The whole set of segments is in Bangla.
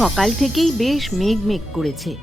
সকাল থেকেই বেশ মেঘ মেঘ করেছে।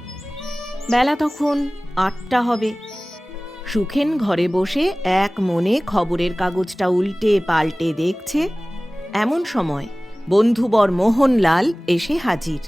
বেলা তখন আটটা হবে। সুখেন ঘরে বসে এক মনে খবরের কাগজটা উল্টে পাল্টে দেখছে। এমন সময় বন্ধুবর মোহনলাল এসে হাজির।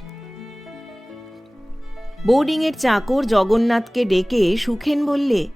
বোর্ডিংয়ের চাকর জগন্নাথকে ডেকে সুখেন বললে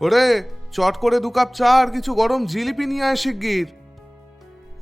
ওরে চট করে দু কাপ চা আর কিছু গরম জিলিপি নিয়ে আয় শিগগির।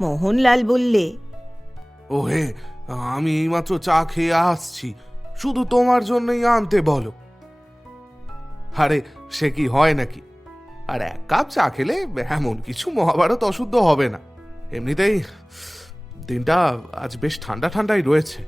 মোহনলাল বললে ও হে আমি এইমাত্র চা খেয়ে আসছি। শুধু তোমার জন্যই আনতে বলো। আরে সে কি হয় নাকি? আর এক কাপ চা খেলে এমন কিছু মহাভারত অশুদ্ধ হবে না। এমনিতেই দিনটা আজ বেশ ঠান্ডা ঠান্ডাই রয়েছে।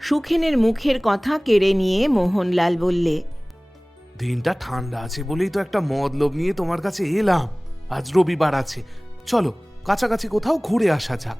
সুখেনের মুখের কথা কেড়ে নিয়ে মোহনলাল বললে দিনটা ঠান্ডা আছে বলেই তো একটা মদলোভ নিয়ে তোমার কাছে এলাম। আজ রবিবার আছে। চলো কাছাকাছি কোথাও ঘুরে আসা যাক।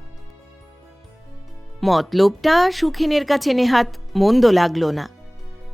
মতলবটা সুখেনের কাছে নেহাত মন্দ লাগল না।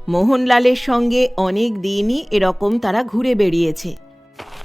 মোহনলালের সঙ্গে অনেক দিনই এরকম তারা ঘুরে বেরিয়েছে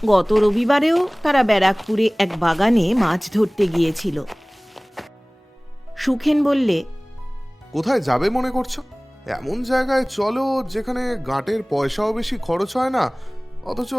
গত রবিবারেও তারা ব্যারাকপুরে এক বাগানে মাছ ধরতে গিয়েছিল। সুখেন বললে, কোথায় যাবে মনে করছ? এমন জায়গায় চলো যেখানে গাঁটের পয়সাও বেশি খরচ হয় না, অথচ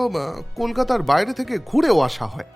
কলকাতার বাইরে থেকে ঘুরেও আসা হয়।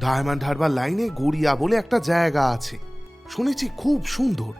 ডায়মন্ড হারবার লাইনে গড়িয়া বলে একটা জায়গা আছে। শুনেছি খুব সুন্দর।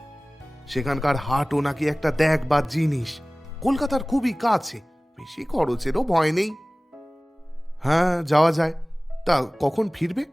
সেখানকার হাটও নাকি একটা দেখবার জিনিস। কলকাতার খুবই কাছে। বেশি খরচেরও ভয় নেই। হ্যাঁ যাওয়া যায়। তা কখন ফিরবে?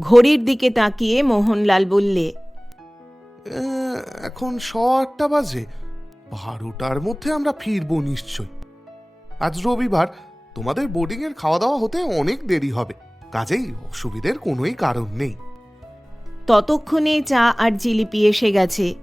ঘড়ির দিকে তাকিয়ে মোহনলাল বললে এখন শ আটটা বাজে। বারোটার মধ্যে আমরা ফিরবো নিশ্চয় আজ রবিবার তোমাদের বোর্ডিং এর খাওয়া দাওয়া হতে অনেক দেরি হবে। কাজেই অসুবিধের কোনোই কারণ নেই। ততক্ষণে চা আর জিলিপি এসে গেছে।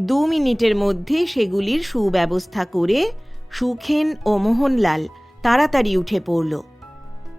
দু মিনিটের মধ্যে সেগুলির সুব্যবস্থা করে সুখেন ও মোহনলাল তাড়াতাড়ি উঠে পড়ল।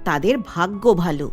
তাদের ভাগ্য ভালো।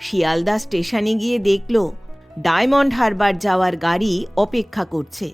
শিয়ালদা স্টেশনে গিয়ে দেখল, ডায়মন্ড হারবার যাওয়ার গাড়ি অপেক্ষা করছে।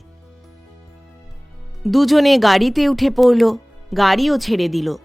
দুজনে গাড়িতে উঠে পড়ল, গাড়িও ছেড়ে দিল।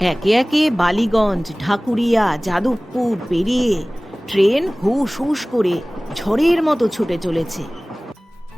একে একে বালিগঞ্জ, ঢাকুরিয়া, যাদবপুর পেরিয়ে ট্রেন হুস হুস করে ঝড়ের মতো ছুটে চলেছে।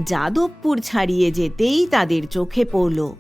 যাদবপুর ছাড়িয়ে যেতেই তাদের চোখে পড়ল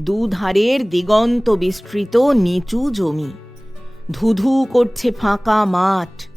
দুধারের দিগন্ত বিস্তৃত নিচু জমি। ধুধু করছে ফাঁকা মাঠ।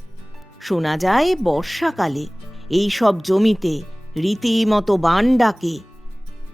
শোনা যায় বর্ষাকালে এই সব জমিতে রীতিমতো বান ডাকে।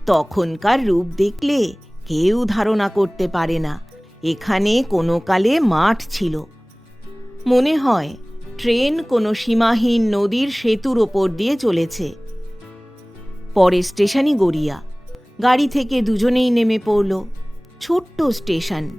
তখনকার রূপ দেখলে কেউ ধারণা করতে পারে না। এখানে কোনো কালে মাঠ ছিল। মনে হয় ট্রেন কোনো সীমাহীন নদীর সেতুর ওপর দিয়ে চলেছে। পরে স্টেশনই গড়িয়া। গাড়ি থেকে দুজনেই নেমে পড়ল। ছোট্ট স্টেশন।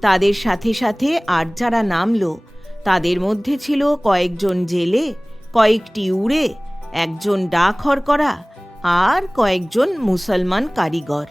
তাদের সাথে সাথে আর যারা নামলো, তাদের মধ্যে ছিল কয়েকজন জেলে, কয়েকটি উড়ে, একজন ডাকঘর করা আর কয়েকজন মুসলমান কারিগর।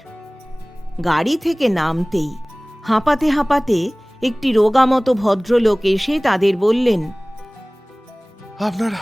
গাড়ি থেকে নামতেই হাঁপাতে হাঁপাতে একটি রোগামতো ভদ্রলোক এসে তাদের বললেন আপনারা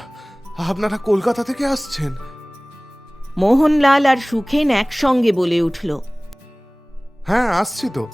আপনারা কলকাতা থেকে আসছেন। মোহনলাল আর সুখেন একসঙ্গে বলে উঠল। হ্যাঁ আসছি তো।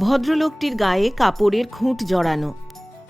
ভদ্রলোকটির গায়ে কাপড়ের খুঁট জড়ানো।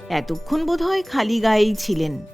এতক্ষণ বোধহয় খালি গায়েই ছিলেন।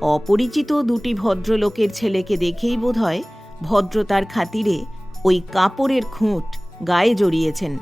অপরিচিত দুটি ভদ্রলোকের ছেলেকে দেখেই বোধহয় ভদ্রতার খাতিরে ওই কাপড়ের খুঁট গায়ে জড়িয়েছেন।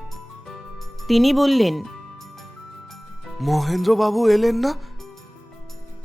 তিনি বললেন মহেন্দ্রবাবু এলেন না?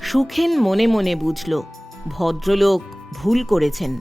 সুখেন মনে মনে বুঝল ভদ্রলোক ভুল করেছেন।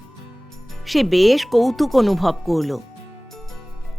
সে বেশ কৌতুক অনুভব করল।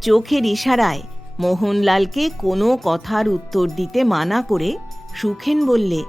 চোখের ইশারায় মোহনলালকে কোনো কথার উত্তর দিতে মানা করে সুখেন বললে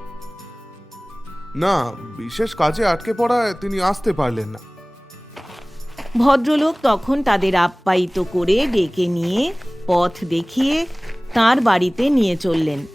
না বিশেষ কাজে আটকে পড়ায় তিনি আসতে পারলেন না। ভদ্রলোক তখন তাদের আপ্যায়িত করে ডেকে নিয়ে পথ দেখিয়ে তার বাড়িতে নিয়ে চললেন।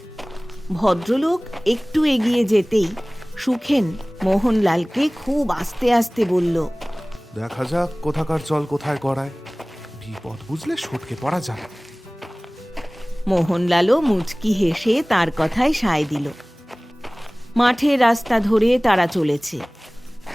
ভদ্রলোক একটু এগিয়ে যেতেই সুখেন মোহনলালকে খুব আস্তে আস্তে বলল দেখা যাক কোথাকার জল কোথায় গড়ায়। বিপদ বুঝলে সটকে পড়া যায়। মোহনলালও মুচকি হেসে তার কথায় সায় দিল। মাঠের রাস্তা ধরে তারা চলেছে।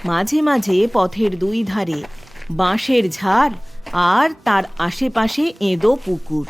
মাঝে মাঝে পথের দুই ধারে বাঁশের ঝাড় আর তার আশেপাশে এঁদো পুকুর।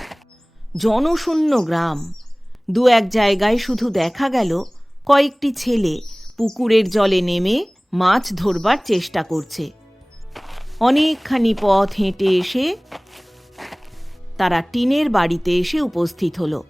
জনশূন্য গ্রাম। দু এক জায়গায় শুধু দেখা গেল কয়েকটি ছেলে পুকুরের জলে নেমে মাছ ধরবার চেষ্টা করছে। অনেকখানি পথ হেঁটে এসে তারা টিনের বাড়িতে এসে উপস্থিত হলো।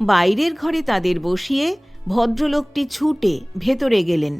বাইরের ঘরে তাদের বসিয়ে ভদ্রলোকটি ছুটে ভেতরে গেলেন।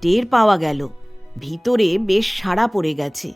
টের পাওয়া গেল, ভিতরে বেশ সাড়া পড়ে গেছে।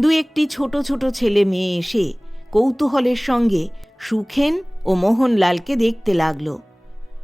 দু একটি ছোট ছোট ছেলে মেয়ে এসে কৌতূহলের সঙ্গে সুখেন ও মোহনলালকে দেখতে লাগল।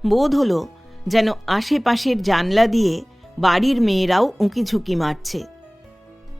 বোধ হলো যেন আশেপাশের জানলা দিয়ে বাড়ির মেয়েরাও উঁকিঝুঁকি মারছে।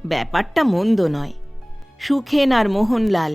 ব্যাপারটা মন্দ নয়। সুখেন আর মোহনলাল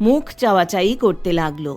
মুখ চাওয়াচাই করতে লাগল।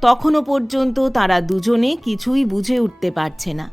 তখনও পর্যন্ত তারা দুজনে কিছুই বুঝে উঠতে পারছে না।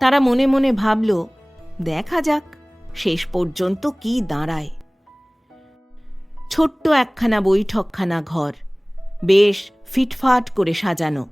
তারা মনে মনে ভাবল, দেখা যাক, শেষ পর্যন্ত কি দাঁড়ায়। ছোট্ট একখানা বৈঠকখানা ঘর। বেশ ফিটফাট করে সাজানো।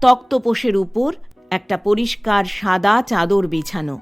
তক্তপোষের উপর একটা পরিষ্কার সাদা চাদর বিছানো।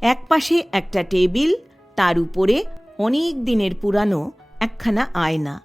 একপাশে একটা টেবিল, তার উপরে অনেক দিনের পুরানো একখানা আয়না।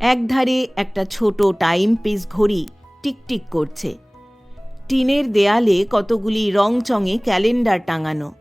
একধারে একটা ছোট টাইম পিস ঘড়ি টিকটিক করছে। টিনের দেয়ালে কতগুলি রংচঙে ক্যালেন্ডার টাঙানো।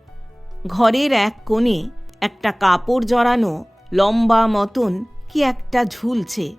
ঘরের এক কোণে একটা কাপড় জড়ানো লম্বা মতন কি একটা ঝুলছে।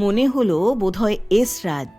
মনে হলো বোধহয় এসরাজ।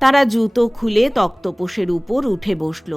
তারা জুতো খুলে তক্তপোষের উপর উঠে বসল।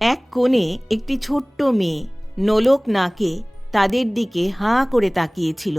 এক কোণে একটি ছোট্ট মেয়ে নোলক নাকে তাদের দিকে হাঁ করে তাকিয়েছিল।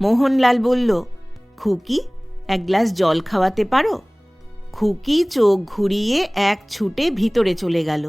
মোহনলাল বলল, খুকি, এক গ্লাস জল খাওয়াতে পারো? খুকি চোখ ঘুরিয়ে এক ছুটে ভিতরে চলে গেল।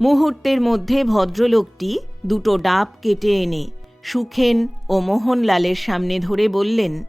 মুহূর্তের মধ্যে ভদ্রলোকটি দুটো ডাব কেটে এনে সুখেন ও মোহনলালের সামনে ধরে বললেন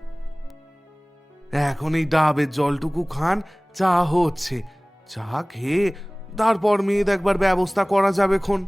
এখন এই ডাবের জলটুকু খান চা হচ্ছে। চা খেয়ে তারপর মেয়ে দেখবার ব্যবস্থা করা যাবে খন।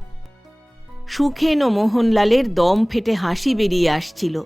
সুখেন ও মোহনলালের দম ফেটে হাসি বেরিয়ে আসছিল।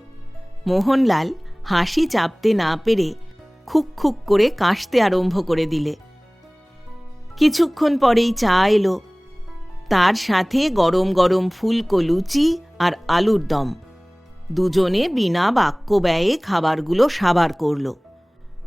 মোহনলাল হাসি চাপতে না পেরে খুক খুক করে কাশতে আরম্ভ করে দিলে। কিছুক্ষণ পরেই চা এলো। তার সাথে গরম গরম ফুলকো লুচি আর আলুর দম। দুজনে বিনা বাক্য ব্যয়ে খাবারগুলো সাবার করল।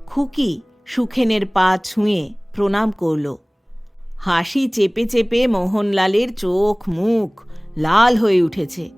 খুকি সুখেনের পা ছুঁয়ে প্রণাম করল। হাসি চেপে চেপে মোহনলালের চোখ মুখ লাল হয়ে উঠেছে।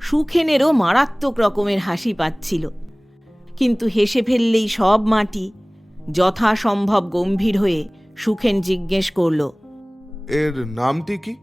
সুখেনেরও মারাত্মক রকমের হাসি পাচ্ছিল। কিন্তু হেসে ফেললেই সব মাটি যথাসম্ভব গম্ভীর হয়ে সুখেন জিজ্ঞেস করল, এর নামটি কি?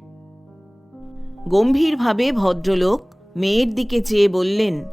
গম্ভীরভাবে ভদ্রলোক মেয়ের দিকে চেয়ে বললেন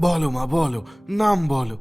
বলো মা বলো নাম বলো।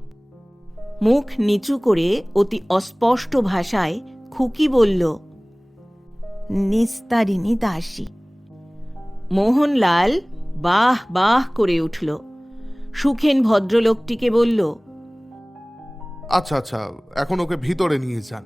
মুখ নিচু করে অতি অস্পষ্ট ভাষায় খুকি বলল নিস্তারিণী দাসী। মোহনলাল বাহ বাহ করে উঠল। সুখেন ভদ্রলোকটিকে বলল আচ্ছা আচ্ছা এখন ওকে ভিতরে নিয়ে যান।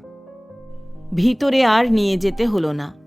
ভিতরে আর নিয়ে যেতে হলো না।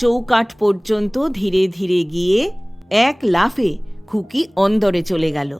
চৌকাঠ পর্যন্ত ধীরে ধীরে গিয়ে এক লাফে খুকি অন্দরে চলে গেল।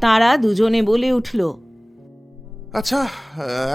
তারা দুজনে বলে উঠল আচ্ছা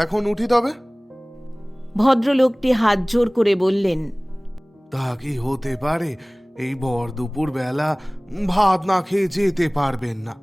এখন উঠি তবে? ভদ্রলোকটি হাত জোর করে বললেন তা কি হতে পারে? এই বর দুপুর বেলা ভাত না খেয়ে যেতে পারবেন না।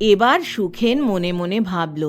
এবার সুখেন মনে মনে ভাবল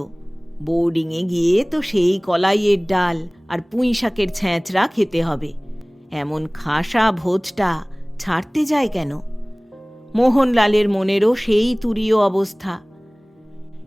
বোর্ডিংয়ে গিয়ে তো সেই কলাইয়ের ডাল আর পুঁই শাকের ছ্যাঁচড়া খেতে হবে। এমন খাসা ভোজটা ছাড়তে যায় কেন? মোহনলালের মনেরও সেই তুরীয় অবস্থা।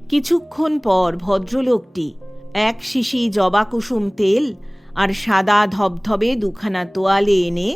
কিছুক্ষণ পর ভদ্রলোকটি এক শিশি জবা কুসুম তেল আর সাদা ধবধবে দুখানা তোয়ালে এনে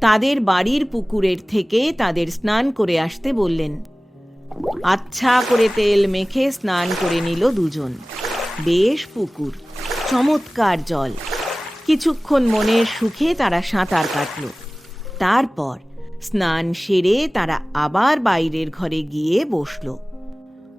তাদের বাড়ির পুকুরের থেকে তাদের স্নান করে আসতে বললেন। আচ্ছা করে তেল মেখে স্নান করে নিল দুজন। বেশ পুকুর, চমৎকার জল। কিছুক্ষণ মনের সুখে তারা সাঁতার কাটল। তারপর স্নান সেরে তারা আবার বাইরের ঘরে গিয়ে বসল।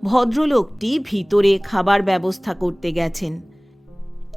ভদ্রলোকটি ভিতরে খাবার ব্যবস্থা করতে গেছেন।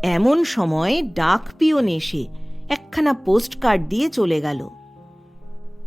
এমন সময় ডাক পিয়ন এসে একখানা পোস্ট কার্ড দিয়ে চলে গেল।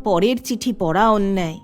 পরের চিঠি পড়া অন্যায়,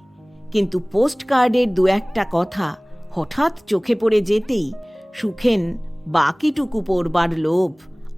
কিন্তু পোস্ট কার্ডের দু একটা কথা হঠাৎ চোখে পড়ে যেতেই সুখেন বাকিটুকু পড়বার লোভ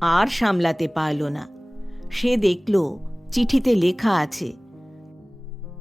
আর সামলাতে পারল না। সে দেখল চিঠিতে লেখা আছে,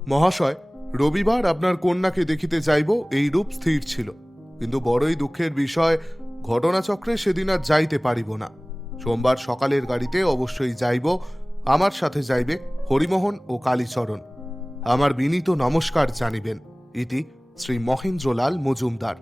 মহাশয়, রবিবার আপনার কন্যাকে দেখিতে যাইব এই রূপ স্থির ছিল। কিন্তু বড়ই দুঃখের বিষয়, ঘটনাচক্রে সেদিন আর যাইতে পারিব না। সোমবার সকালের গাড়িতে অবশ্যই যাইব, আমার সাথে যাইবে হরিমোহন ও কালীচরণ। আমার বিনীত নমস্কার জানিবেন। ইতি শ্রী মহেন্দ্রলাল মজুমদার।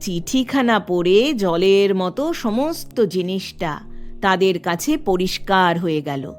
চিঠিখানা পড়ে জলের মতো সমস্ত জিনিসটা তাদের কাছে পরিষ্কার হয়ে গেল।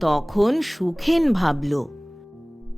তখন সুখেন ভাবল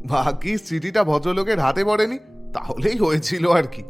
ভাগ্যিস চিঠিটা ভদ্রলোকের হাতে পড়েনি তাহলেই হয়েছিল আর কি।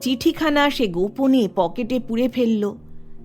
চিঠিখানা সে গোপনে পকেটে পুড়ে ফেলল।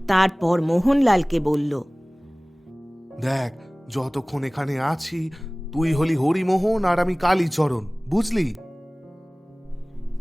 তারপর মোহনলালকে বলল দেখ যতক্ষণ এখানে আছি তুই হলি হরিমোহন আর আমি কালীচরণ বুঝলি?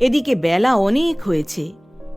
এদিকে বেলা অনেক হয়েছে।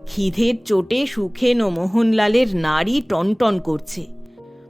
খিদের চোটে সুখেন ও মোহনলালের নাড়ি টনটন করছে।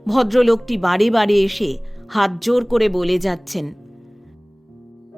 ভদ্রলোকটি বারে বারে এসে হাত জোর করে বলে যাচ্ছেন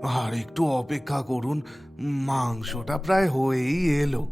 আর একটু অপেক্ষা করুন মাংসটা প্রায় হয়েই এলো।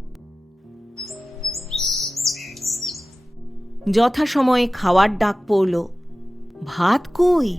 যথাসময়ে খাওয়ার ডাক পড়ল ভাত কই?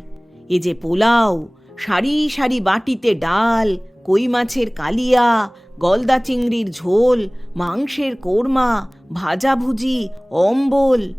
এ যে পোলাও সারি সারি বাটিতে ডাল কই মাছের কালিয়া গলদা চিংড়ির ঝোল মাংসের কোরমা ভাজাভুজি অম্বল।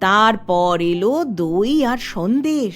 তারপর এলো দই আর সন্দেশ।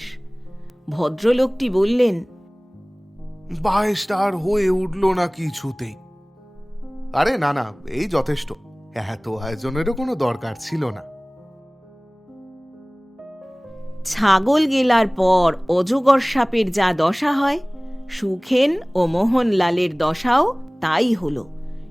ভদ্রলোকটি বললেন বাইশটা আর হয়ে উঠল না কিছুতেই। আরে না না এই যথেষ্ট। এত আয়োজনেরও কোনো দরকার ছিল না। ছাগল গেলার পর অজগর সাপের যা দশা হয় সুখেন ও মোহনলালের দশাও তাই হল।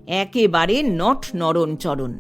একেবারে নট নরণ চরণ।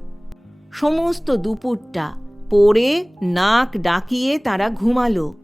সমস্ত দুপুরটা পড়ে নাক ডাকিয়ে তারা ঘুমালো।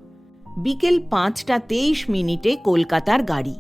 বিকেল পাঁচটা তেইশ মিনিটে কলকাতার গাড়ি।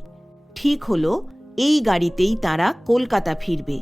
ঠিক হলো, এই গাড়িতেই তারা কলকাতা ফিরবে।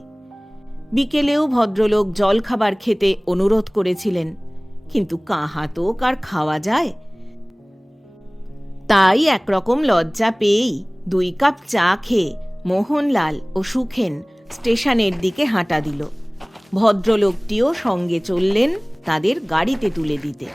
বিকেলেও ভদ্রলোক জলখাবার খেতে অনুরোধ করেছিলেন, কিন্তু কাহা তো কার খাওয়া যায়? তাই একরকম লজ্জা পেয়েই দুই কাপ চা খেয়ে মোহনলাল ও সুখেন স্টেশনের দিকে হাঁটা দিল। ভদ্রলোকটিও সঙ্গে চললেন তাদের গাড়িতে তুলে দিতে।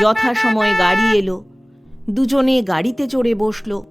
যথাসময় গাড়ি এলো। দুজনে গাড়িতে চড়ে বসল।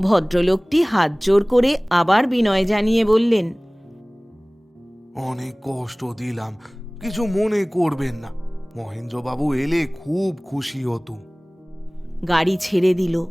ভদ্রলোকটি হাত জোর করে আবার বিনয় জানিয়ে বললেন অনেক কষ্ট দিলাম কিছু মনে করবেন না। মহেন্দ্রবাবু এলে খুব খুশি হতুম। গাড়ি ছেড়ে দিল।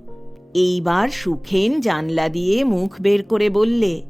এইবার সুখেন জানলা দিয়ে মুখ বের করে বললে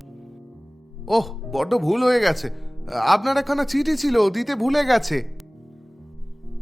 ওহ বড্ড ভুল হয়ে গেছে। আপনার একখানা চিঠি ছিল দিতে ভুলে গেছে।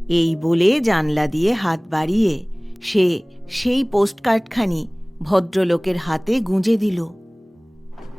এই বলে জানলা দিয়ে হাত বাড়িয়ে সে সেই পোস্টকার্ডখানি ভদ্রলোকের হাতে গুঁজে দিল।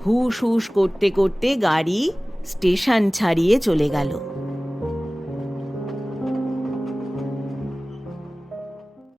হুস হুস করতে করতে গাড়ি স্টেশন ছাড়িয়ে চলে গেল।